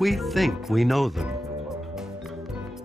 we think we know them.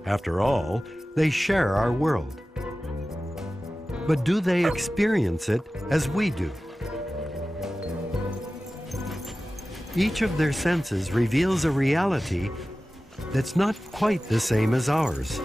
After all, they share our world. But do they experience it as we do? Each of their senses reveals a reality that's not quite the same as ours.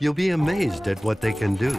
You'll be amazed at what they can do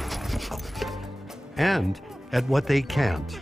and at what they can't.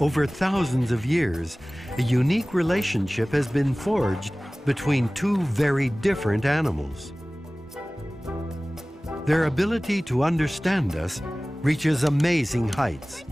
Over thousands of years, a unique relationship has been forged between two very different animals. Their ability to understand us reaches amazing heights.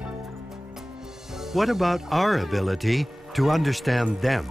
What about our ability to understand them?